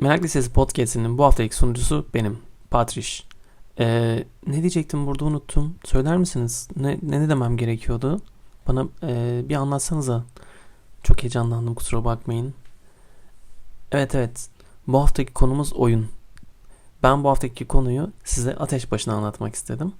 Merak Lisesi Podcast'inin bu haftaki sunucusu benim, Patriş. Ee, ne diyecektim burada unuttum. Söyler misiniz? Ne, ne demem gerekiyordu? Bana e, bir anlatsanıza. Çok heyecanlandım kusura bakmayın. Evet evet. Bu haftaki konumuz oyun. Ben bu haftaki konuyu size ateş başına anlatmak istedim.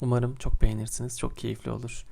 Umarım çok beğenirsiniz. Çok keyifli olur.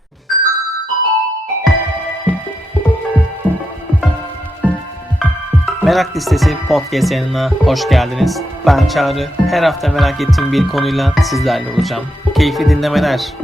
Merak Listesi podcast yayınına hoş geldiniz. Ben Çağrı. Her hafta merak ettiğim bir konuyla sizlerle olacağım. Keyifli dinlemeler.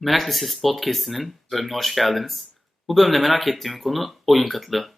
Merak Listesi Podcast'inin bölümüne hoş geldiniz. Bu bölümde merak ettiğim konu oyun katılığı.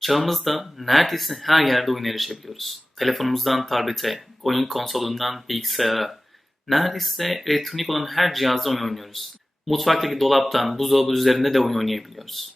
Çağımızda neredeyse her yerde oyun erişebiliyoruz. Telefonumuzdan tablete, oyun konsolundan bilgisayara, neredeyse elektronik olan her cihazda oyun oynuyoruz. Mutfaktaki dolaptan, buzdolabı üzerinde de oyun oynayabiliyoruz.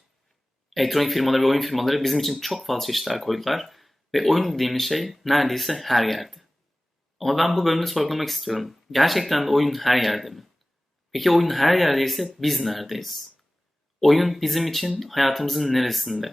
Elektronik firmaları ve oyun firmaları bizim için çok fazla çeşitler koydular ve oyun dediğimiz şey neredeyse her yerde. Ama ben bu bölümde sorgulamak istiyorum. Gerçekten de oyun her yerde mi? Peki oyun her yerdeyse biz neredeyiz? Oyun bizim için hayatımızın neresinde?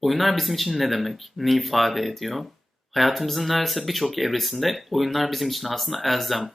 Oyunlar bizim için ne demek? Ne ifade ediyor? Hayatımızın neredeyse birçok evresinde oyunlar bizim için aslında elzem.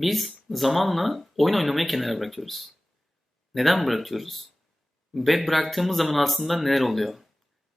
Biz zamanla oyun oynamayı kenara bırakıyoruz. Neden bırakıyoruz? Ve bıraktığımız zaman aslında neler oluyor?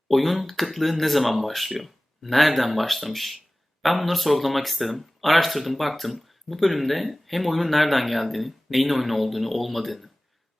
Oyun kıtlığı ne zaman başlıyor? Nereden başlamış? Ben bunları sorgulamak istedim. Araştırdım, baktım. Bu bölümde hem oyunun nereden geldiğini, neyin oyunu olduğunu, olmadığını,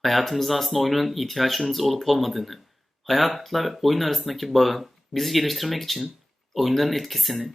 hayatımızda aslında oyunun ihtiyaçlarımız olup olmadığını, hayatla oyun arasındaki bağı, bizi geliştirmek için oyunların etkisini,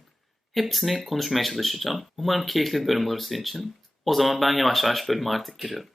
hepsini konuşmaya çalışacağım. Umarım keyifli bir bölüm olur sizin için. O zaman ben yavaş yavaş bölüme artık giriyorum.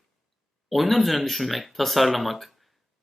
Oyunlar üzerine düşünmek, tasarlamak,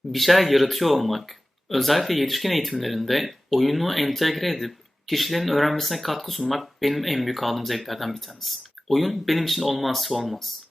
bir şeyler yaratıyor olmak, özellikle yetişkin eğitimlerinde oyunu entegre edip kişilerin öğrenmesine katkı sunmak benim en büyük aldığım zevklerden bir tanesi. Oyun benim için olmazsa olmaz.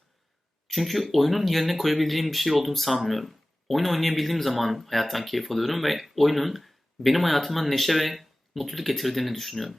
Çünkü oyunun yerine koyabileceğim bir şey olduğunu sanmıyorum. Oyun oynayabildiğim zaman hayattan keyif alıyorum ve oyunun benim hayatıma neşe ve mutluluk getirdiğini düşünüyorum.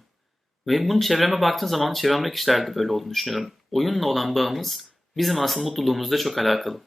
Ve bunu çevreme baktığım zaman çevremdeki kişiler de böyle olduğunu düşünüyorum. Oyunla olan bağımız bizim aslında mutluluğumuzla çok alakalı.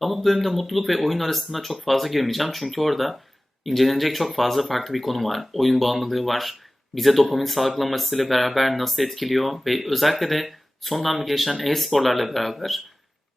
Ama bu bölümde mutluluk ve oyun arasında çok fazla girmeyeceğim. Çünkü orada incelenecek çok fazla farklı bir konu var. Oyun bağımlılığı var. Bize dopamin salgılamasıyla beraber nasıl etkiliyor ve özellikle de sondan bir gelişen e-sporlarla beraber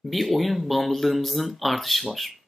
bir oyun bağımlılığımızın artışı var.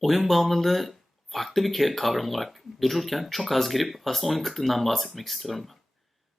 Oyun bağımlılığı farklı bir kavram olarak dururken çok az girip aslında oyun kıtlığından bahsetmek istiyorum ben.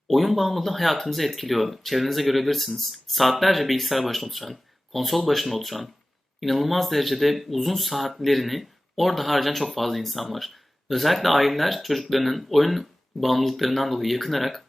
Oyun bağımlılığı hayatımızı etkiliyor. Çevrenize görebilirsiniz. Saatlerce bilgisayar başına oturan, konsol başına oturan, inanılmaz derecede uzun saatlerini orada harcayan çok fazla insan var. Özellikle aileler çocuklarının oyun bağımlılıklarından dolayı yakınarak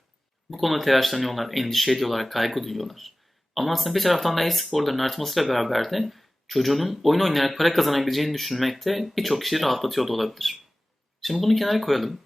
bu konuda telaşlanıyorlar, endişe ediyorlar, kaygı duyuyorlar. Ama aslında bir taraftan da e-sporların artmasıyla beraber de çocuğunun oyun oynayarak para kazanabileceğini düşünmek de birçok kişiyi rahatlatıyor da olabilir. Şimdi bunu kenara koyalım.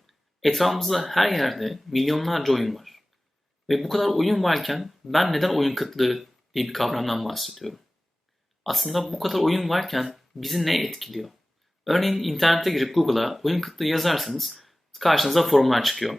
Etrafımızda her yerde milyonlarca oyun var. Ve bu kadar oyun varken ben neden oyun kıtlığı diye bir kavramdan bahsediyorum? Aslında bu kadar oyun varken bizi ne etkiliyor? Örneğin internete girip Google'a oyun kıtlığı yazarsanız karşınıza forumlar çıkıyor.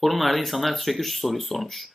Forumlarda insanlar sürekli şu soruyu sormuş.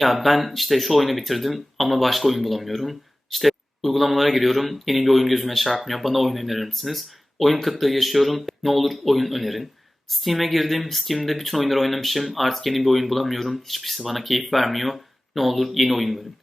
Ya ben işte şu oyunu bitirdim ama başka oyun bulamıyorum. İşte uygulamalara giriyorum yeni bir oyun gözüme çarpmıyor. Bana oyun önerir misiniz? Oyun kıtlığı yaşıyorum. Ne olur oyun önerin. Steam'e girdim. Steam'de bütün oyunları oynamışım. Artık yeni bir oyun bulamıyorum. Hiçbirisi bana keyif vermiyor. Ne olur yeni oyun verin.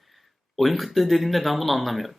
Oyun kıtlığı dediğimde ben bunu anlamıyorum.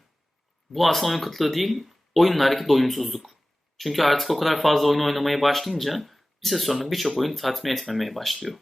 Bu aslında oyun kıtlığı değil, oyunlardaki doyumsuzluk. Çünkü artık o kadar fazla oyun oynamaya başlayınca bir süre sonra birçok oyun tatmin etmemeye başlıyor.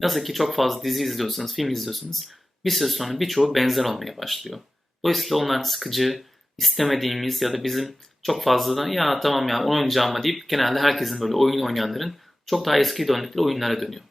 Nasıl ki çok fazla dizi izliyorsunuz, film izliyorsunuz, bir süre sonra birçoğu benzer olmaya başlıyor. Dolayısıyla onlar sıkıcı, istemediğimiz ya da bizim çok fazla da ya tamam ya onu oynayacağım deyip genelde herkesin böyle oyun oynayanların çok daha eski döndükleri oyunlara dönüyor.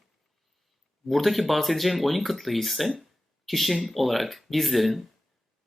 Buradaki bahsedeceğim oyun kıtlığı ise kişi olarak bizlerin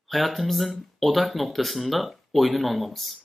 hayatımızın odak noktasında oyunun olmaması.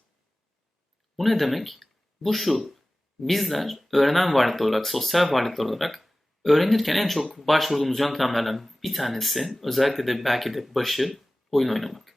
Bu ne demek? Bu şu, bizler öğrenen varlıklar olarak, sosyal varlıklar olarak öğrenirken en çok başvurduğumuz yöntemlerden bir tanesi, özellikle de belki de başı, oyun oynamak.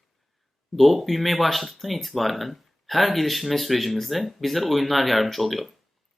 Doğup büyümeye başladıktan itibaren her gelişme sürecimizde bizlere oyunlar yardımcı oluyor.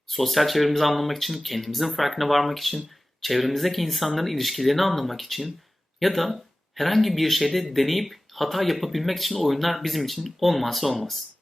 Sosyal çevremizi anlamak için, kendimizin farkına varmak için, çevremizdeki insanların ilişkilerini anlamak için ya da herhangi bir şeyde deneyip hata yapabilmek için oyunlar bizim için olmazsa olmaz.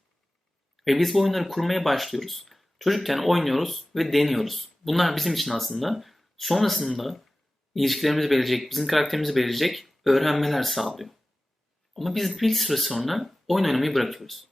Ve biz bu oyunları kurmaya başlıyoruz. Çocukken oynuyoruz ve deniyoruz. Bunlar bizim için aslında sonrasında ilişkilerimizi belirleyecek, bizim karakterimizi belirleyecek öğrenmeler sağlıyor. Ama biz bir süre sonra oyun oynamayı bırakıyoruz.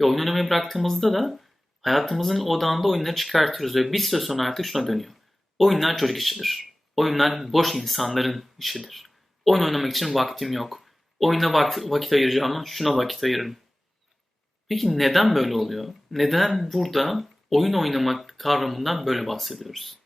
Ve oyun oynamayı bıraktığımızda da hayatımızın odağında oyunları çıkartıyoruz ve bir süre sonra artık şuna dönüyor. Oyunlar çocuk işidir. Oyunlar boş insanların işidir. Oyun oynamak için vaktim yok. Oyuna vakit, vakit ayıracağım ama şuna vakit ayırırım. Peki neden böyle oluyor? Neden burada oyun oynamak kavramından böyle bahsediyoruz?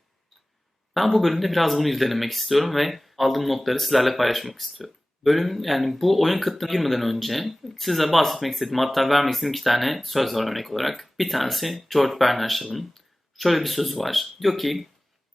Ben bu bölümde biraz bunu irdelemek istiyorum ve aldığım notları sizlerle paylaşmak istiyorum. Bölüm yani bu oyun kıtlığına girmeden önce size bahsetmek istediğim hatta vermek istediğim iki tane söz var örnek olarak. Bir tanesi George Bernard Shaw'ın şöyle bir sözü var. Diyor ki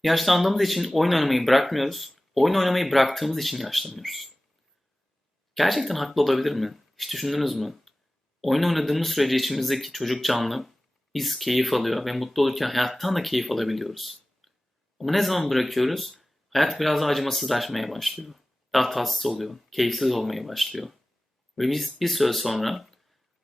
yaşlandığımız için oyun oynamayı bırakmıyoruz. Oyun oynamayı bıraktığımız için yaşlanıyoruz. Gerçekten haklı olabilir mi? Hiç düşündünüz mü? Oyun oynadığımız sürece içimizdeki çocuk canlı biz keyif alıyor ve mutlu olurken hayattan da keyif alabiliyoruz. Ama ne zaman bırakıyoruz? Hayat biraz daha acımasızlaşmaya başlıyor. Daha tatsız oluyor. Keyifsiz olmaya başlıyor. Ve biz bir süre sonra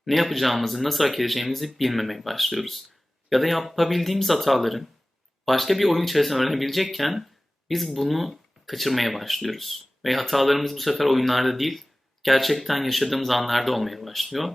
ne yapacağımızı, nasıl hareket edeceğimizi bilmemeye başlıyoruz. Ya da yapabildiğimiz hataların başka bir oyun içerisinde öğrenebilecekken biz bunu kaçırmaya başlıyoruz. Ve hatalarımız bu sefer oyunlarda değil, gerçekten yaşadığımız anlarda olmaya başlıyor.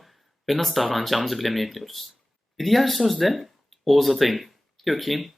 Ve nasıl davranacağımızı bilemeyebiliyoruz. Bir diğer söz de Oğuz Atay'ın. Diyor ki,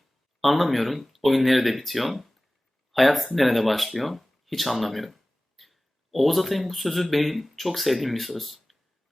anlamıyorum oyun nerede bitiyor, hayat nerede başlıyor, hiç anlamıyorum. Oğuz Atay'ın bu sözü benim çok sevdiğim bir söz.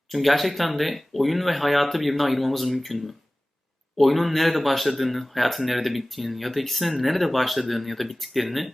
Çünkü gerçekten de oyun ve hayatı birbirine ayırmamız mümkün mü? Oyunun nerede başladığını, hayatın nerede bittiğini ya da ikisinin nerede başladığını ya da bittiklerini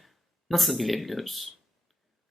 nasıl bilebiliyoruz?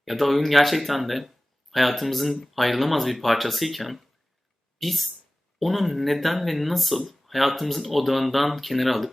Ya da oyun gerçekten de hayatımızın ayrılamaz bir parçasıyken biz onun neden ve nasıl hayatımızın odağından kenara alıp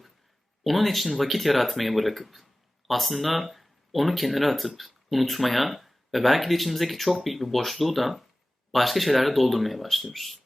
onun için vakit yaratmaya bırakıp aslında onu kenara atıp unutmaya ve belki de içimizdeki çok büyük bir boşluğu da başka şeylerle doldurmaya başlıyoruz.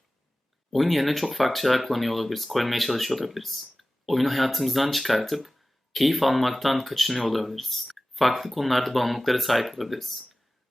Oyun yerine çok farklı şeyler kullanıyor olabiliriz, koymaya çalışıyor olabiliriz. Oyunu hayatımızdan çıkartıp keyif almaktan kaçınıyor olabiliriz. Farklı konularda bağımlılıklara sahip olabiliriz.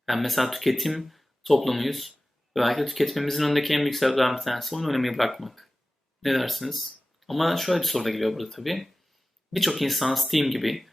Yani mesela tüketim toplumuyuz. Ve belki de tüketmemizin önündeki en büyük sebeplerden bir tanesi oyun oynamayı bırakmak. Ne dersiniz? Ama şöyle bir soru da geliyor burada tabii. Birçok insan Steam gibi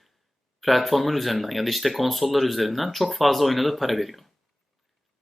platformlar üzerinden ya da işte konsollar üzerinden çok fazla oyuna para veriyor.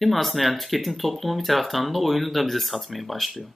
Değil mi aslında yani tüketim toplumu bir taraftan da oyunu da bize satmaya başlıyor.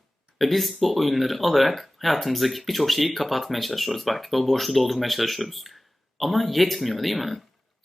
Ve biz bu oyunları alarak hayatımızdaki birçok şeyi kapatmaya çalışıyoruz belki de o boşluğu doldurmaya çalışıyoruz. Ama yetmiyor değil mi?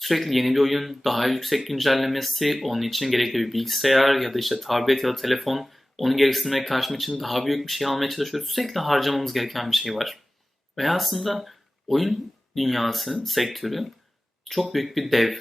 Sürekli yeni bir oyun, daha yüksek güncellemesi, onun için gerekli bir bilgisayar ya da işte tablet ya da telefon, onun gereksinimleri karşılamak için daha büyük bir şey almaya çalışıyoruz. Sürekli harcamamız gereken bir şey var. Ve aslında oyun dünyası, sektörü çok büyük bir dev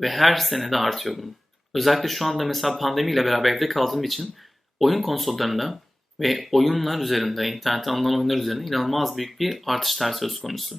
ve her sene de artıyor bunun. Özellikle şu anda mesela pandemiyle beraber evde kaldığım için oyun konsollarında ve oyunlar üzerinde, internetten alınan oyunlar üzerinde inanılmaz büyük bir artışlar söz konusu.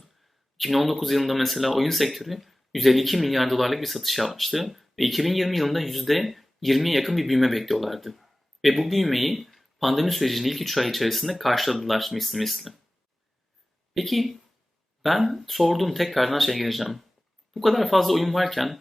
2019 yılında mesela oyun sektörü 152 milyar dolarlık bir satış yapmıştı ve 2020 yılında %20'ye yakın bir büyüme bekliyorlardı. Ve bu büyümeyi pandemi sürecinin ilk 3 ay içerisinde karşıladılar misli misli. Peki ben sorduğum tekrardan şey geleceğim. Bu kadar fazla oyun varken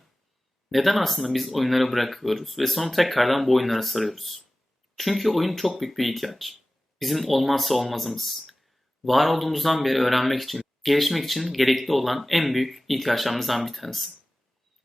neden aslında biz oyunları bırakıyoruz ve sonra tekrardan bu oyunlara sarıyoruz? Çünkü oyun çok büyük bir ihtiyaç. Bizim olmazsa olmazımız. Var olduğumuzdan beri öğrenmek için, gelişmek için gerekli olan en büyük ihtiyaçlarımızdan bir tanesi.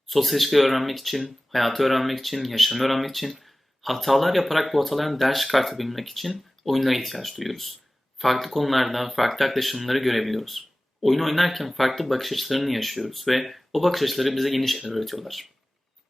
Sosyal ilişkileri öğrenmek için, hayatı öğrenmek için, yaşamı öğrenmek için, hatalar yaparak bu hataların ders çıkartabilmek için oyunlara ihtiyaç duyuyoruz. Farklı konularda farklı yaklaşımları görebiliyoruz. Oyun oynarken farklı bakış açılarını yaşıyoruz ve o bakış açıları bize yeni şeyler öğretiyorlar.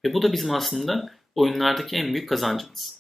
Ve bu da bizim aslında oyunlardaki en büyük kazancımız.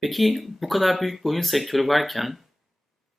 Peki bu kadar büyük bir oyun sektörü varken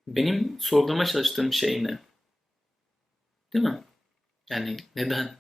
benim sorgulamaya çalıştığım şey ne? Değil mi? Yani neden?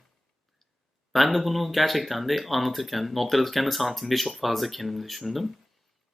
Ben de bunu gerçekten de anlatırken, notlar alırken de diye çok fazla kendimi düşündüm.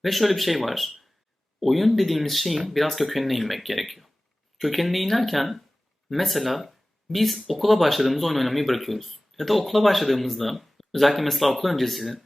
Ve şöyle bir şey var. Oyun dediğimiz şeyin biraz kökenine inmek gerekiyor. Kökenine inerken mesela biz okula başladığımızda oyun oynamayı bırakıyoruz. Ya da okula başladığımızda özellikle mesela okul öncesi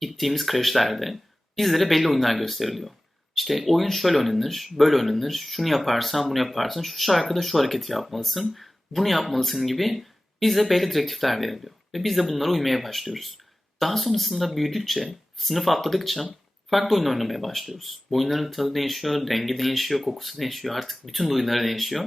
gittiğimiz kreşlerde bizlere belli oyunlar gösteriliyor. İşte oyun şöyle oynanır, böyle oynanır, şunu yaparsan bunu yaparsın, şu şarkıda şu hareketi yapmalısın, bunu yapmalısın gibi bize belli direktifler veriliyor. Ve biz de bunlara uymaya başlıyoruz. Daha sonrasında büyüdükçe, sınıf atladıkça farklı oyun oynamaya başlıyoruz. Bu oyunların tadı değişiyor, rengi değişiyor, kokusu değişiyor. Artık bütün duyuları değişiyor.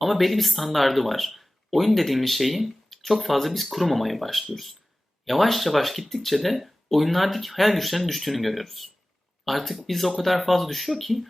Ama belli bir standardı var. Oyun dediğimiz şeyi çok fazla biz kurmamaya başlıyoruz. Yavaş yavaş gittikçe de oyunlardaki hayal güçlerinin düştüğünü görüyoruz. Artık biz o kadar fazla düşüyor ki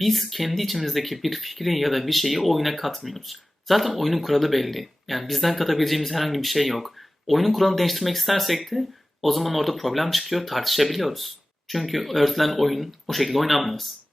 biz kendi içimizdeki bir fikri ya da bir şeyi oyuna katmıyoruz. Zaten oyunun kuralı belli. Yani bizden katabileceğimiz herhangi bir şey yok. Oyunun kuralını değiştirmek istersek de o zaman orada problem çıkıyor, tartışabiliyoruz. Çünkü öğretilen oyun o şekilde oynanmaz.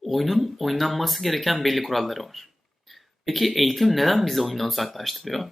Oyunun oynanması gereken belli kuralları var. Peki eğitim neden bizi oyundan uzaklaştırıyor?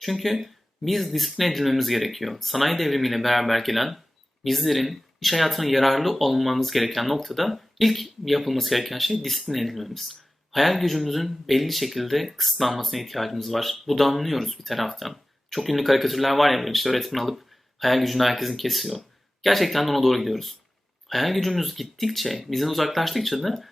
Çünkü biz disipline edilmemiz gerekiyor. Sanayi devrimiyle beraber gelen bizlerin iş hayatına yararlı olmamız gereken noktada ilk yapılması gereken şey disipline edilmemiz. Hayal gücümüzün belli şekilde kısıtlanmasına ihtiyacımız var. Bu da anlıyoruz bir taraftan. Çok ünlü karikatürler var ya böyle işte öğretmen alıp hayal gücünü herkesin kesiyor. Gerçekten de ona doğru gidiyoruz. Hayal gücümüz gittikçe, bizden uzaklaştıkça da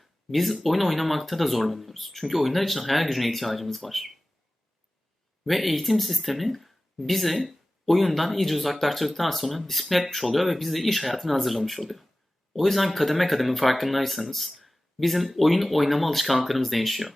biz oyun oynamakta da zorlanıyoruz. Çünkü oyunlar için hayal gücüne ihtiyacımız var. Ve eğitim sistemi bizi oyundan iyice uzaklaştırdıktan sonra disiplin etmiş oluyor ve bizi iş hayatına hazırlamış oluyor. O yüzden kademe kademe farkındaysanız bizim oyun oynama alışkanlıklarımız değişiyor.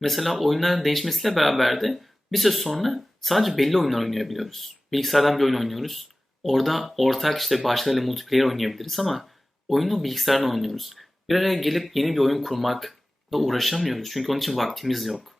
Mesela oyunların değişmesiyle beraber de bir süre sonra sadece belli oyunlar oynayabiliyoruz. Bilgisayardan bir oyun oynuyoruz. Orada ortak işte başkalarıyla multiplayer oynayabiliriz ama oyunu bilgisayardan oynuyoruz. Bir araya gelip yeni bir oyun kurmakla uğraşamıyoruz. Çünkü onun için vaktimiz yok.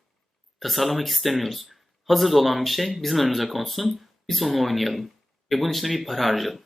Tasarlamak istemiyoruz. Hazırda olan bir şey bizim önümüze konsun. Biz onu oynayalım. Ve bunun için de bir para harcayalım.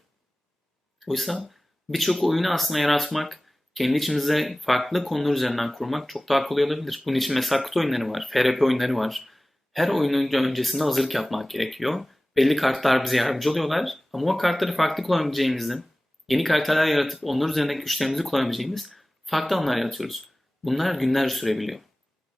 Oysa birçok oyunu aslında yaratmak, kendi içimize farklı konular üzerinden kurmak çok daha kolay olabilir. Bunun için mesela kutu oyunları var, FRP oyunları var. Her oyunun öncesinde hazırlık yapmak gerekiyor. Belli kartlar bize yardımcı oluyorlar ama o kartları farklı kullanabileceğimizin, yeni karakterler yaratıp onlar üzerindeki güçlerimizi kullanabileceğimiz farklı anlar yaratıyoruz. Bunlar günler sürebiliyor.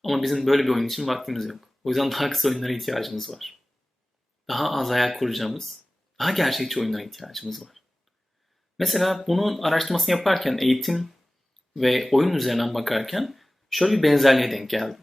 Ama bizim böyle bir oyun için vaktimiz yok. O yüzden daha kısa oyunlara ihtiyacımız var. Daha az hayal kuracağımız, daha gerçekçi oyunlara ihtiyacımız var. Mesela bunun araştırmasını yaparken eğitim ve oyun üzerinden bakarken şöyle bir benzerliğe denk geldim.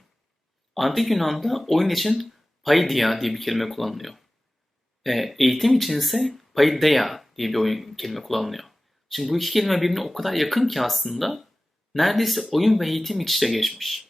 Antik Yunan'da oyun için paidia diye bir kelime kullanılıyor. E, eğitim için ise paideia diye bir oyun kelime kullanılıyor. Şimdi bu iki kelime birbirine o kadar yakın ki aslında neredeyse oyun ve eğitim iç içe geçmiş.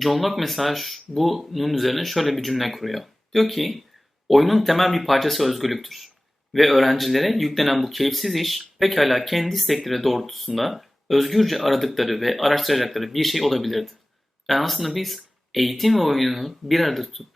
John Locke mesela bunun üzerine şöyle bir cümle kuruyor. Diyor ki oyunun temel bir parçası özgürlüktür. Ve öğrencilere yüklenen bu keyifsiz iş pekala kendi istekleri doğrultusunda özgürce aradıkları ve araştıracakları bir şey olabilirdi. Yani aslında biz eğitim ve oyunu bir arada tutup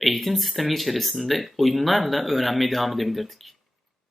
eğitim sistemi içerisinde oyunlarla öğrenmeye devam edebilirdik.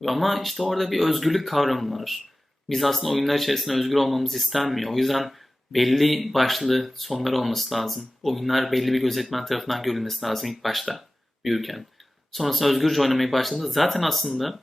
Ama işte orada bir özgürlük kavramı var. Biz aslında oyunlar içerisinde özgür olmamız istenmiyor. O yüzden belli başlı sonlar olması lazım. Oyunlar belli bir gözetmen tarafından görülmesi lazım ilk başta büyürken. Sonrasında özgürce oynamaya başladığında zaten aslında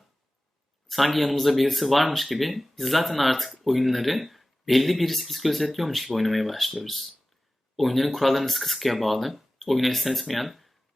sanki yanımızda birisi varmış gibi biz zaten artık oyunları belli birisi biz gözetliyormuş gibi oynamaya başlıyoruz. Oyunların kurallarına sıkı sıkıya bağlı, oyunu esnetmeyen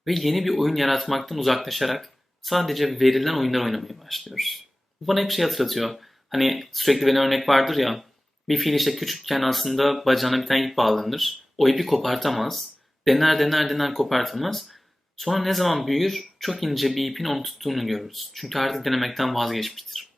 ve yeni bir oyun yaratmaktan uzaklaşarak sadece verilen oyunlar oynamaya başlıyoruz. Bu bana hep şey hatırlatıyor. Hani sürekli verilen örnek vardır ya, bir fil işte küçükken aslında bacağına bir tane ip bağlanır. O ipi kopartamaz. Dener dener dener kopartamaz. Sonra ne zaman büyür çok ince bir ipin onu tuttuğunu görürüz. Çünkü artık denemekten vazgeçmiştir.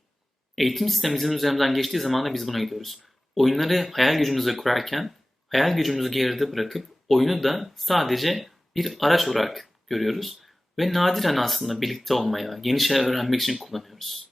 Eğitim sistemimizin üzerimizden geçtiği zaman da biz buna gidiyoruz. Oyunları hayal gücümüzle kurarken hayal gücümüzü geride bırakıp oyunu da sadece bir araç olarak görüyoruz. Ve nadiren aslında birlikte olmaya, yeni şeyler öğrenmek için kullanıyoruz.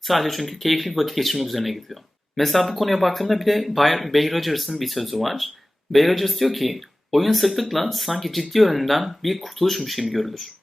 Sadece çünkü keyifli bir vakit geçirmek üzerine gidiyor. Mesela bu konuya baktığımda bir de Bay Rogers'ın bir sözü var. Bay Rogers diyor ki oyun sıklıkla sanki ciddi öğrenimden bir kurtuluşmuş gibi görülür.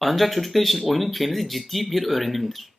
Ancak çocuklar için oyunun kendisi ciddi bir öğrenimdir.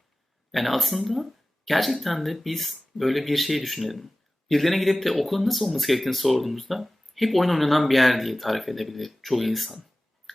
Yani aslında gerçekten de biz böyle bir şey düşünelim. Birilerine gidip de okulun nasıl olması gerektiğini sorduğumuzda hep oyun oynanan bir yer diye tarif edebilir çoğu insan.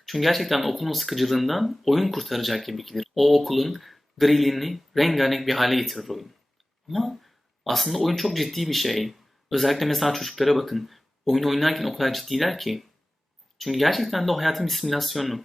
Çünkü gerçekten okulun sıkıcılığından oyun kurtaracak gibi gelir. O okulun griliğini rengarenk bir hale getirir oyun. Ama aslında oyun çok ciddi bir şey. Özellikle mesela çocuklara bakın. Oyun oynarken o kadar ciddiler ki. Çünkü gerçekten de o hayatın bir simülasyonu.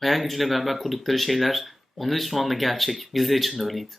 Hayal gücüyle beraber kurdukları şeyler onlar için o anda gerçek. Bizler için de öyleydi.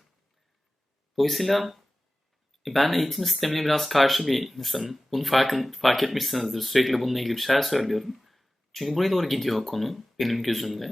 Dolayısıyla ben eğitim sistemine biraz karşı bir insanım. Bunu farkın, fark etmişsinizdir. Sürekli bununla ilgili bir şeyler söylüyorum. Çünkü buraya doğru gidiyor konu benim gözümde.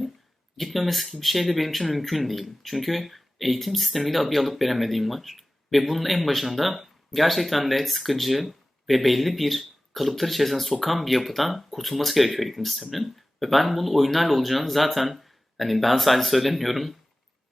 Gitmemesi gibi bir şey de benim için mümkün değil. Çünkü eğitim sistemiyle bir alıp veremediğim var. Ve bunun en başında gerçekten de sıkıcı ve belli bir kalıplar içerisine sokan bir yapıdan kurtulması gerekiyor eğitim sisteminin. Ve ben bunun oyunlarla olacağını zaten hani ben sadece söylemiyorum.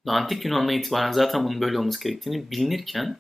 Antik Yunan'dan itibaren zaten bunun böyle olması gerektiğini bilinirken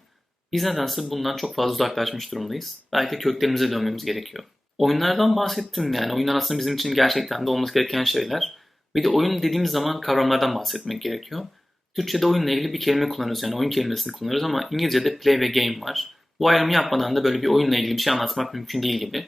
biz nedense bundan çok fazla uzaklaşmış durumdayız. Belki de köklerimize dönmemiz gerekiyor. Oyunlardan bahsettim yani. Oyunlar aslında bizim için gerçekten de olması gereken şeyler. Bir de oyun dediğimiz zaman kavramlardan bahsetmek gerekiyor. Türkçe'de oyunla ilgili bir kelime kullanıyoruz yani oyun kelimesini kullanıyoruz ama İngilizce'de play ve game var. Bu ayrımı yapmadan da böyle bir oyunla ilgili bir şey anlatmak mümkün değil gibi.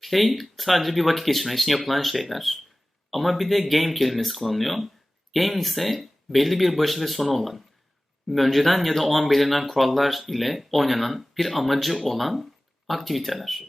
Play sadece bir vakit geçirmek için yapılan şeyler. Ama bir de game kelimesi kullanılıyor. Game ise belli bir başı ve sonu olan, önceden ya da o an belirlenen kurallar ile oynanan bir amacı olan aktiviteler.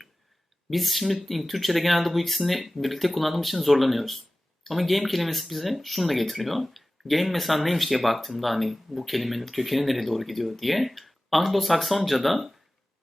Biz şimdi Türkçe'de genelde bu ikisini birlikte kullandığımız için zorlanıyoruz. Ama game kelimesi bize şunu da getiriyor. Game mesela neymiş diye baktığımda hani bu kelimenin kökeni nereye doğru gidiyor diye. Anglo-Saksonca'da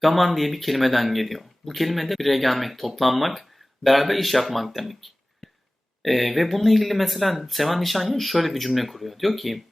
gaman diye bir kelimeden geliyor. Bu kelime de bir gelmek, toplanmak, beraber iş yapmak demek. Ee, ve bununla ilgili mesela Sevan Nişanyan şöyle bir cümle kuruyor. Diyor ki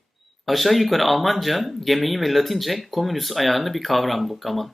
aşağı yukarı Almanca, gemeği ve Latince komünüs ayarında bir kavram bu gaman.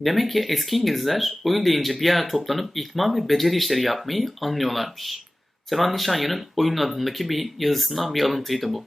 Demek ki eski İngilizler oyun deyince bir yere toplanıp ihmal ve beceri işleri yapmayı anlıyorlarmış. Sevan Nişanyan'ın oyun adındaki bir yazısından bir alıntıydı bu.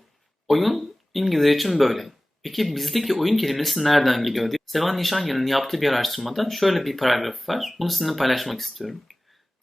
Oyun İngilizler için böyle. Peki bizdeki oyun kelimesi nereden geliyor diye. Sevan Nişanyan'ın yaptığı bir araştırmada şöyle bir paragrafı var. Bunu sizinle paylaşmak istiyorum.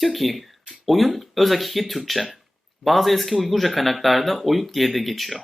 Diyor ki oyun öz hakiki Türkçe. Bazı eski Uygurca kaynaklarda oyuk diye de geçiyor.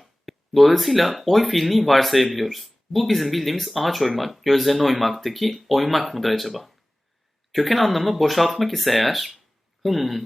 Dolayısıyla oy fiilini varsayabiliyoruz. Bu bizim bildiğimiz ağaç oymak, gözlerine oymaktaki oymak mıdır acaba? Köken anlamı boşaltmak ise eğer hmm,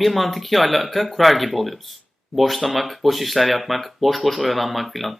bir mantıki alaka kurar gibi oluyoruz. Boşlamak, boş işler yapmak, boş boş oyalanmak filan.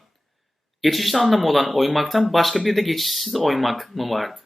Geçişli anlamı olan oymaktan başka bir de geçişsiz oymak mı vardı?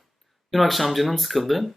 Dün akşam canım sıkıldı,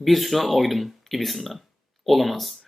bir süre oydum gibisinden. Olamaz.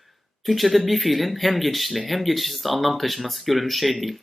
Türkçe'de bir fiilin hem geçişli hem geçişsiz anlam taşıması görülmüş şey değil.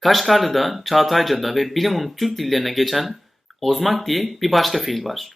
Kaşgarlı'da, Çağatayca'da ve bilimum Türk dillerine geçen ozmak diye bir başka fiil var.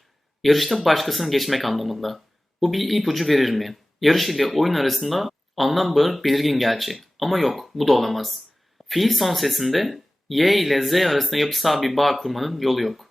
Yarışta başkasını geçmek anlamında. Bu bir ipucu verir mi? Yarış ile oyun arasında anlam bağı belirgin gerçi. Ama yok, bu da olamaz. Fiil son sesinde Y ile Z arasında yapısal bir bağ kurmanın yolu yok.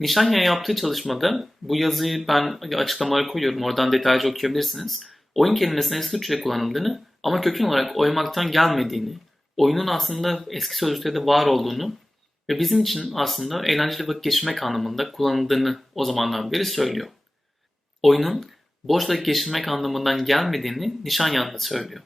Nişanya yaptığı çalışmada bu yazıyı ben açıklamalara koyuyorum. Oradan detaylıca okuyabilirsiniz. Oyun kelimesinin eski Türkçe'de kullanıldığını ama köken olarak oymaktan gelmediğini, oyunun aslında eski sözlükte var olduğunu ve bizim için aslında eğlenceli vakit geçirmek anlamında kullanıldığını o zamandan beri söylüyor. Oyunun boş vakit geçirmek anlamından gelmediğini Nişanyan da söylüyor.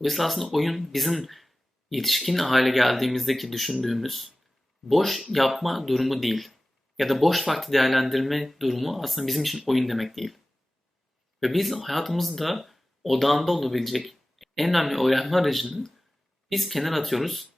Dolayısıyla aslında oyun bizim yetişkin hale geldiğimizdeki düşündüğümüz boş yapma durumu değil. Ya da boş vakti değerlendirme durumu aslında bizim için oyun demek değil. Ve biz hayatımızda odağında olabilecek en önemli öğrenme aracını biz kenara atıyoruz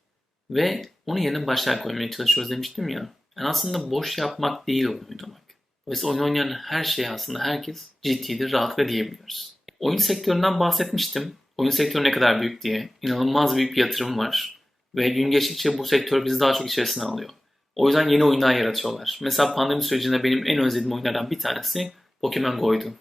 ve onun yerine başlar koymaya çalışıyoruz demiştim ya. Yani aslında boş yapmak değil oyun oynamak. Dolayısıyla oyun oynayan her şey aslında herkes ciddidir, rahatlıkla diyebiliyoruz. Oyun sektöründen bahsetmiştim. Oyun sektörü ne kadar büyük diye. İnanılmaz büyük bir yatırım var. Ve gün geçtikçe bu sektör bizi daha çok içerisine alıyor. O yüzden yeni oyunlar yaratıyorlar. Mesela pandemi sürecinde benim en özlediğim oyunlardan bir tanesi Pokemon Go'ydu.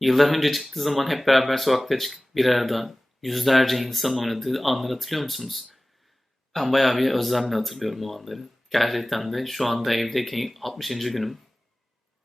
Yıllar önce çıktığı zaman hep beraber sokakta çıkıp bir arada yüzlerce insan oynadığı anları hatırlıyor musunuz? Ben bayağı bir özlemle hatırlıyorum o anları. Gerçekten de şu anda evdeyken 60. günüm.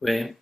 Ve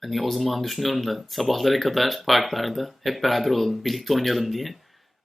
hani o zaman düşünüyorum da sabahlara kadar parklarda hep beraber olalım, birlikte oynayalım diye.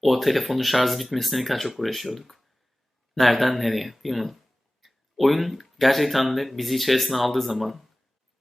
O telefonun şarjı bitmesine ne kadar çok uğraşıyorduk. Nereden nereye değil mi? Oyun gerçekten de bizi içerisine aldığı zaman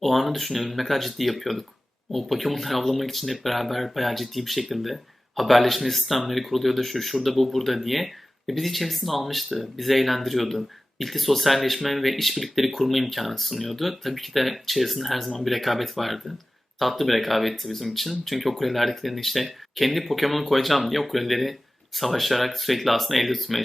o anı düşünüyorum ne kadar ciddi yapıyorduk. O Pokemon'ları avlamak için hep beraber bayağı ciddi bir şekilde haberleşme sistemleri kuruluyordu şu şurada bu burada diye. Ve bizi içerisine almıştı. Bizi eğlendiriyordu. Birlikte sosyalleşme ve işbirlikleri kurma imkanı sunuyordu. Tabii ki de içerisinde her zaman bir rekabet vardı. Tatlı bir rekabetti bizim için. Çünkü o kulelerdekilerini işte kendi Pokemon'u koyacağım diye o kuleleri savaşarak sürekli aslında elde tutmaya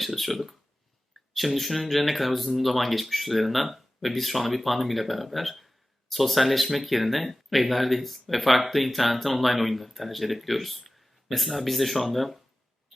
çalışıyorduk. Şimdi düşününce ne kadar uzun zaman geçmiş üzerinden ve biz şu anda bir pandemiyle beraber sosyalleşmek yerine evlerdeyiz ve farklı internetten online oyunları tercih edebiliyoruz. Mesela biz de şu anda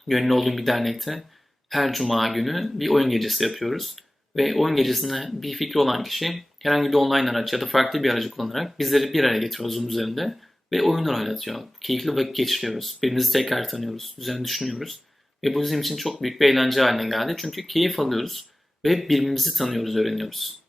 gönüllü olduğum bir dernekte her cuma günü bir oyun gecesi yapıyoruz. Ve oyun gecesinde bir fikri olan kişi herhangi bir online araç ya da farklı bir aracı kullanarak bizleri bir araya getiriyor Zoom üzerinde ve oyunlar oynatıyor. Keyifli vakit geçiriyoruz. Birbirimizi tekrar tanıyoruz. Üzerine düşünüyoruz. Ve bu bizim için çok büyük bir eğlence haline geldi. Çünkü keyif alıyoruz ve birbirimizi tanıyoruz, öğreniyoruz.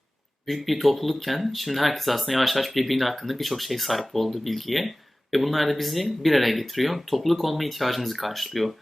büyük bir toplulukken şimdi herkes aslında yavaş yavaş birbirinin hakkında birçok şey sahip oldu bilgiye. Ve bunlar da bizi bir araya getiriyor. Topluluk olma ihtiyacımızı karşılıyor.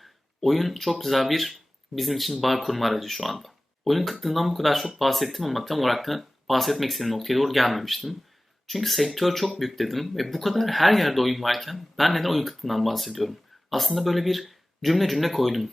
Oyun çok güzel bir bizim için bağ kurma aracı şu anda. Oyun kıtlığından bu kadar çok bahsettim ama tam olarak da bahsetmek istediğim noktaya doğru gelmemiştim. Çünkü sektör çok büyük dedim ve bu kadar her yerde oyun varken ben neden oyun kıtlığından bahsediyorum? Aslında böyle bir cümle cümle koydum.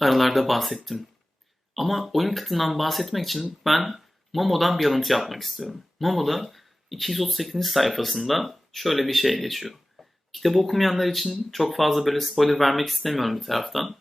Aralarda bahsettim. Ama oyun kıtlığından bahsetmek için ben Momo'dan bir alıntı yapmak istiyorum. Momo'da 238. sayfasında şöyle bir şey geçiyor. Kitabı okumayanlar için çok fazla böyle spoiler vermek istemiyorum bir taraftan.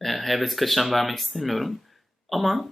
E, heves kaçıran vermek istemiyorum. Ama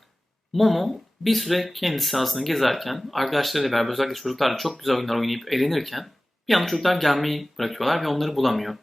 Momo bir süre kendisi aslında gezerken arkadaşlarıyla beraber özellikle çocuklarla çok güzel oyunlar oynayıp eğlenirken bir anda çocuklar gelmeyi bırakıyorlar ve onları bulamıyor.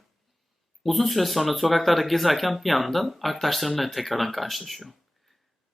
Uzun süre sonra sokaklarda gezerken bir anda arkadaşlarımla tekrardan karşılaşıyor.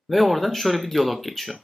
Ve orada şöyle bir diyalog geçiyor.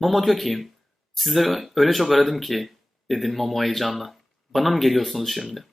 Momo diyor ki sizleri öyle çok aradım ki dedim Momo heyecanla. Bana mı geliyorsunuz şimdi?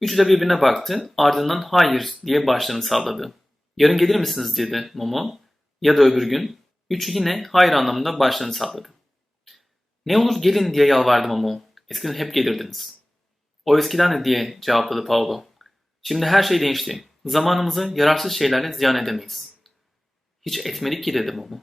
Üçü de birbirine baktı ardından hayır diye başlarını salladı. Yarın gelir misiniz dedi Momo ya da öbür gün. Üçü yine hayır anlamında başlarını salladı. Ne olur gelin diye yalvardım Momo. Eskiden hep gelirdiniz. O eskiden ne diye cevapladı Paolo. Şimdi her şey değişti. Zamanımızı yararsız şeylerle ziyan edemeyiz. Hiç etmedik ki dedim Momo.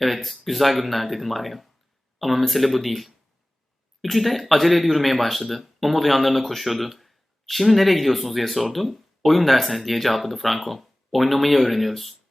Evet, güzel günler dedi Maria. Ama mesele bu değil. Üçü de aceleyle yürümeye başladı. Momo da yanlarına koşuyordu. Şimdi nereye gidiyorsunuz diye sordu. Oyun dersine diye cevapladı Franco. Oynamayı öğreniyoruz.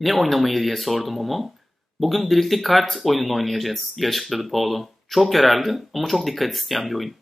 Ne oynamayı diye sordu Momo. Bugün birlikte kart oyununu oynayacağız diye açıkladı Paolo. Çok yararlı ama çok dikkat isteyen bir oyun.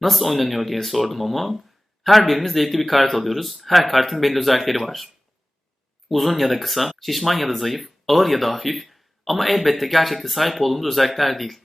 Nasıl oynanıyor diye sordu Momo. Her birimiz delikli bir kart alıyoruz. Her kartın belli özellikleri var. Uzun ya da kısa, şişman ya da zayıf, ağır ya da hafif ama elbette gerçekte sahip olduğumuz özellikler değil.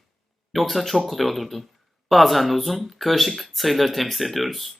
Yoksa çok kolay olurdu. Bazen de uzun, karışık sayıları temsil ediyoruz.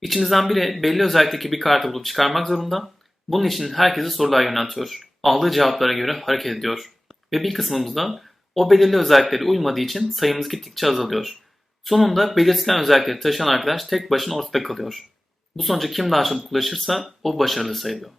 İçimizden biri belli özellikteki bir kartı bulup çıkarmak zorunda. Bunun için herkese sorular yöneltiyor. Aldığı cevaplara göre hareket ediyor. Ve bir kısmımız da o belirli özellikleri uymadığı için sayımız gittikçe azalıyor. Sonunda belirtilen özellikleri taşıyan arkadaş tek başına ortada kalıyor. Bu sonuca kim daha çabuk ulaşırsa o başarılı sayılıyor.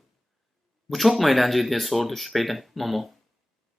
Bu çok mu eğlenceli diye sordu şüpheyle Momo.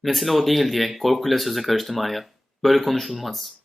Mesele o değil diye korkuyla söze karıştı Maria. Böyle konuşulmaz.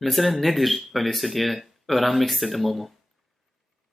Mesele nedir öyleyse diye öğrenmek istedi Momo.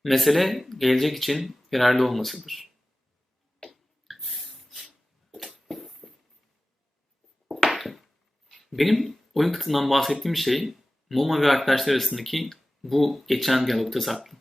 Mesele gelecek için yararlı olmasıdır. Benim oyun kıtından bahsettiğim şey Momo ve arkadaşlar arasındaki bu geçen diyalogda saklı.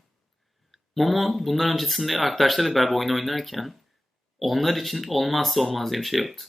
Momo bundan öncesinde arkadaşlarıyla beraber oyun oynarken onlar için olmazsa olmaz diye bir şey yoktu.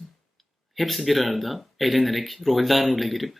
Hepsi bir arada eğlenerek rolden role girip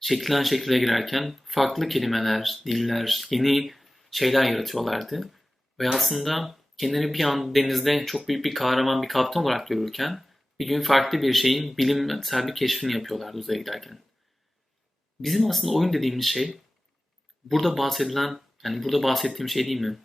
şekilden şekile girerken farklı kelimeler, diller, yeni şeyler yaratıyorlardı. Ve aslında kendileri bir an denizde çok büyük bir kahraman, bir kaptan olarak görürken bir gün farklı bir şeyin bilimsel bir keşfini yapıyorlardı uzaya giderken. Bizim aslında oyun dediğimiz şey burada bahsedilen, yani burada bahsettiğim şey değil mi?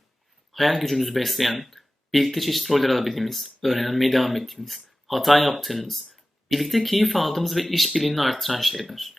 Hayal gücümüzü besleyen, birlikte çeşitli roller alabildiğimiz, öğrenmeye devam ettiğimiz, hata yaptığımız, birlikte keyif aldığımız ve işbirliğini artıran şeyler.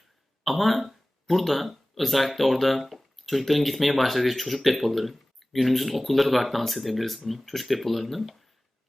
Ama burada özellikle orada çocukların gitmeye başladığı çocuk depoları, günümüzün okulları olarak dans edebiliriz bunu, çocuk depolarını.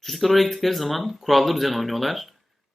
Çocuklar oraya gittikleri zaman kurallar üzerine oynuyorlar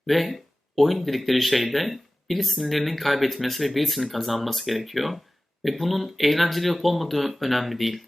ve oyun dedikleri şeyde birisinin kaybetmesi ve birisinin kazanması gerekiyor. Ve bunun eğlenceli olup olmadığı önemli değil.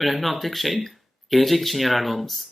Önemli olan tek şey gelecek için yararlı olması.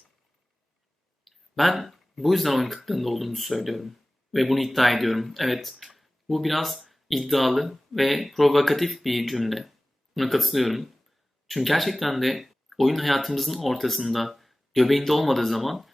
Ben bu yüzden oyun kıtlığında olduğumuzu söylüyorum. Ve bunu iddia ediyorum. Evet bu biraz iddialı ve provokatif bir cümle. Buna katılıyorum. Çünkü gerçekten de oyun hayatımızın ortasında, göbeğinde olmadığı zaman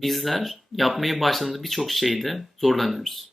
bizler yapmaya başladığımız birçok şeyde zorlanıyoruz.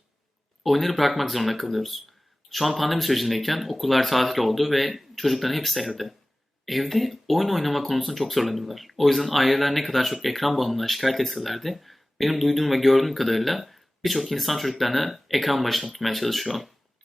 Oyunları bırakmak zorunda kalıyoruz. Şu an pandemi sürecindeyken okullar tatil oldu ve çocukların hepsi evde. Evde oyun oynama konusunda çok zorlanıyorlar. O yüzden aileler ne kadar çok ekran bağımlılığına şikayet etseler benim duyduğum ve gördüğüm kadarıyla birçok insan çocuklarını ekran başına tutmaya çalışıyor.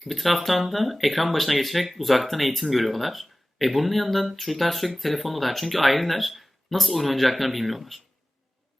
Bir taraftan da ekran başına geçerek uzaktan eğitim görüyorlar. E bunun yanında çocuklar sürekli telefondalar. Çünkü aileler nasıl oyun oynayacaklarını bilmiyorlar.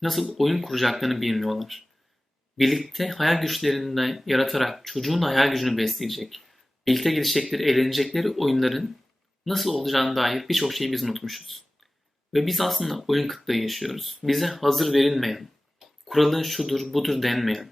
Nasıl oyun kuracaklarını bilmiyorlar. Birlikte hayal güçlerini yaratarak çocuğun hayal gücünü besleyecek, birlikte gelişecekleri, eğlenecekleri oyunların nasıl olacağına dair birçok şeyi biz unutmuşuz. Ve biz aslında oyun kıtlığı yaşıyoruz. Bize hazır verilmeyen, kuralı şudur budur denmeyen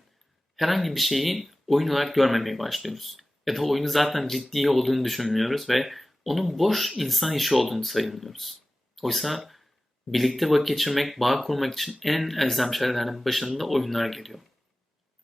herhangi bir şeyi oyun olarak görmemeye başlıyoruz. ya da oyunu zaten ciddi olduğunu düşünmüyoruz ve onun boş insan işi olduğunu sayılmıyoruz. Oysa birlikte vakit geçirmek, bağ kurmak için en elzem şeylerden başında oyunlar geliyor.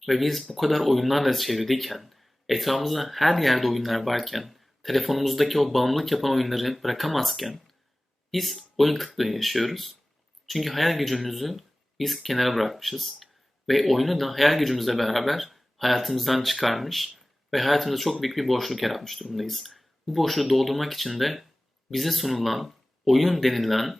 Ve biz bu kadar oyunlarla çevrediyken, etrafımızda her yerde oyunlar varken, telefonumuzdaki o bağımlılık yapan oyunları bırakamazken biz oyun kıtlığı yaşıyoruz. Çünkü hayal gücümüzü biz kenara bırakmışız. Ve oyunu da hayal gücümüzle beraber hayatımızdan çıkarmış ve hayatımızda çok büyük bir boşluk yaratmış durumdayız. Bu boşluğu doldurmak için de bize sunulan, oyun denilen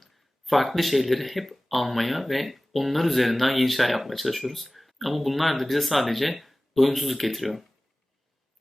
farklı şeyleri hep almaya ve onlar üzerinden yeni şeyler yapmaya çalışıyoruz. Ama bunlar da bize sadece doyumsuzluk getiriyor.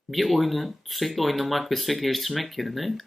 Bir oyunu sürekli oynamak ve sürekli geliştirmek yerine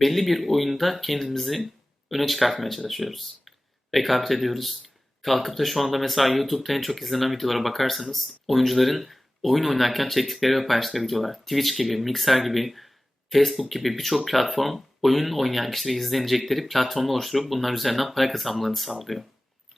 belli bir oyunda kendimizi öne çıkartmaya çalışıyoruz. Rekabet ediyoruz. Kalkıp da şu anda mesela YouTube'da en çok izlenen videolara bakarsanız oyuncuların oyun oynarken çektikleri ve paylaştıkları videolar. Twitch gibi, Mixer gibi, Facebook gibi birçok platform oyun oynayan kişileri izlenecekleri platformlar oluşturup bunlar üzerinden para kazanmalarını sağlıyor.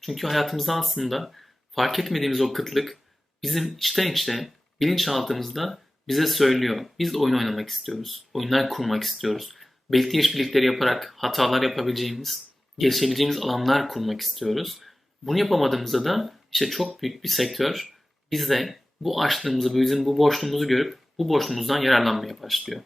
Çünkü hayatımızda aslında fark etmediğimiz o kıtlık bizim içten içe bilinçaltımızda bize söylüyor. Biz oyun oynamak istiyoruz. Oyunlar kurmak istiyoruz. Belki işbirlikleri yaparak hatalar yapabileceğimiz, gelişebileceğimiz alanlar kurmak istiyoruz. Bunu yapamadığımızda da işte çok büyük bir sektör bizde bu açlığımızı, bizim bu boşluğumuzu görüp bu boşluğumuzdan yararlanmaya başlıyor.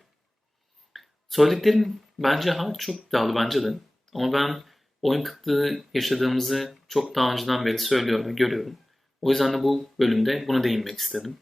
Söylediklerim bence ha çok iddialı bence de. Ama ben oyun kıtlığı yaşadığımızı çok daha önceden beri söylüyorum ve görüyorum. O yüzden de bu bölümde buna değinmek istedim.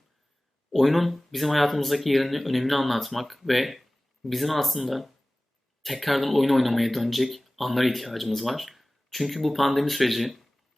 Oyunun bizim hayatımızdaki yerini, önemini anlatmak ve bizim aslında tekrardan oyun oynamaya dönecek anlara ihtiyacımız var. Çünkü bu pandemi süreci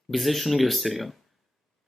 bize şunu gösteriyor.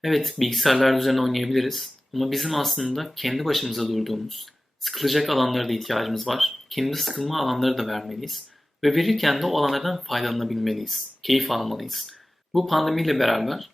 Evet bilgisayarlar üzerine oynayabiliriz ama bizim aslında kendi başımıza durduğumuz, sıkılacak alanlara da ihtiyacımız var. Kendi sıkılma alanları da vermeliyiz. Ve verirken de o alanlardan faydalanabilmeliyiz. Keyif almalıyız. Bu pandemiyle beraber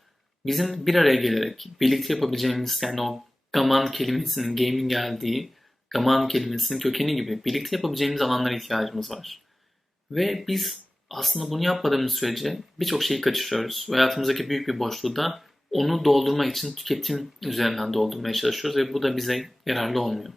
bizim bir araya gelerek birlikte yapabileceğimiz yani o gaman kelimesinin gaming geldiği gaman kelimesinin kökeni gibi birlikte yapabileceğimiz alanlara ihtiyacımız var. Ve biz aslında bunu yapmadığımız sürece birçok şeyi kaçırıyoruz. Hayatımızdaki büyük bir boşluğu da onu doldurmak için tüketim üzerinden doldurmaya çalışıyoruz ve bu da bize yararlı olmuyor.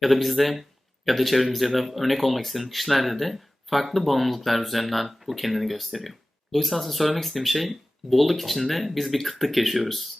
Ya da bizde ya da çevremizde ya da örnek olmak istediğim kişilerde de farklı bağımlılıklar üzerinden bu kendini gösteriyor. Dolayısıyla aslında söylemek istediğim şey bolluk içinde biz bir kıtlık yaşıyoruz.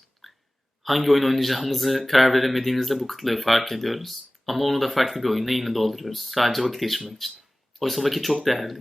Hangi oyun oynayacağımızı karar veremediğimizde bu kıtlığı fark ediyoruz. Ama onu da farklı bir oyunla yine dolduruyoruz. Sadece vakit geçirmek için. Oysa vakit çok değerli.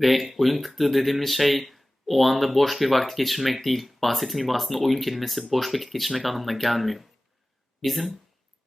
Ve oyun kıtlığı dediğimiz şey o anda boş bir vakti geçirmek değil. Bahsettiğim gibi aslında oyun kelimesi boş vakit geçirmek anlamına gelmiyor. Bizim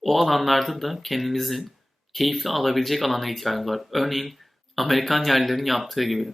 o alanlarda da kendimizi keyifli alabilecek alana ihtiyacımız var. Örneğin Amerikan yerlilerin yaptığı gibi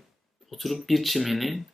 oturup bir çimenin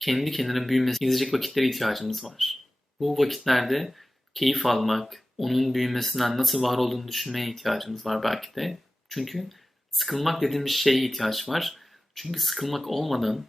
kendi kendine büyümesi gidecek vakitlere ihtiyacımız var. Bu vakitlerde keyif almak, onun büyümesinden nasıl var olduğunu düşünmeye ihtiyacımız var belki de. Çünkü sıkılmak dediğimiz şeye ihtiyaç var. Çünkü sıkılmak olmadan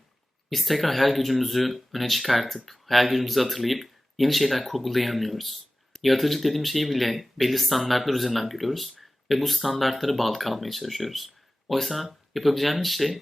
biz tekrar hayal gücümüzü öne çıkartıp, hayal gücümüzü hatırlayıp yeni şeyler kurgulayamıyoruz. Yaratıcılık dediğim şeyi bile belli standartlar üzerinden görüyoruz ve bu standartları bağlı kalmaya çalışıyoruz. Oysa yapabileceğimiz şey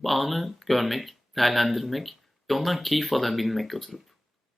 bu anı görmek, değerlendirmek ve ondan keyif alabilmek oturup.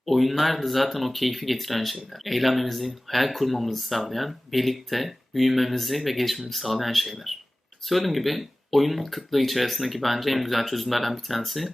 Oyunlar da zaten o keyfi getiren şeyler. Eğlenmemizi, hayal kurmamızı sağlayan, birlikte büyümemizi ve gelişmemizi sağlayan şeyler. Söylediğim gibi oyun kıtlığı içerisindeki bence en güzel çözümlerden bir tanesi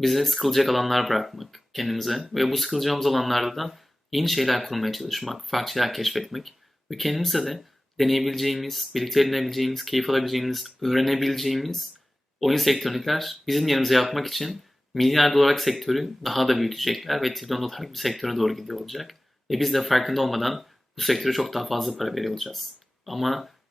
bize sıkılacak alanlar bırakmak kendimize ve bu sıkılacağımız alanlarda da yeni şeyler kurmaya çalışmak, farklı şeyler keşfetmek ve kendimize de deneyebileceğimiz, birlikte edinebileceğimiz, keyif alabileceğimiz, öğrenebileceğimiz oyun sektöründekiler bizim yerimize yapmak için milyar dolarlık sektörü daha da büyütecekler ve trilyon dolarlık bir sektöre doğru gidiyor olacak. Ve biz de farkında olmadan bu sektöre çok daha fazla para veriyor olacağız. Ama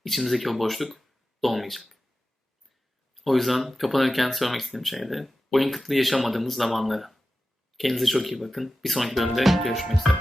içimizdeki o boşluk dolmayacak. O yüzden kapanırken söylemek istediğim şey de oyun kıtlığı yaşamadığımız zamanlara. Kendinize çok iyi bakın. Bir sonraki bölümde görüşmek üzere.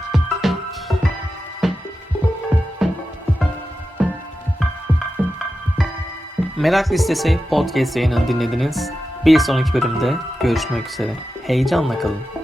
Merak Listesi podcast yayınını dinlediniz. Bir sonraki bölümde görüşmek üzere. Heyecanla kalın.